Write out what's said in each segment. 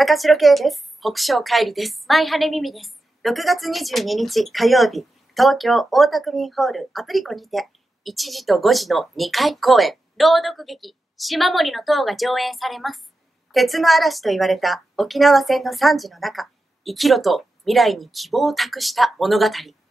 高城慶です。北昇帰りです。舞羽耳です。6月22日火曜日、東京大田区民ホールアプリコにて、1時と5時の2回公演。朗読劇、島森の塔が上演されます。鉄の嵐と言われた沖縄戦の惨事の中、生きろと未来に希望を託した物語。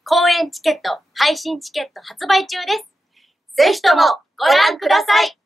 公演チケット、配信チケット発売中です。ぜひともご覧ください。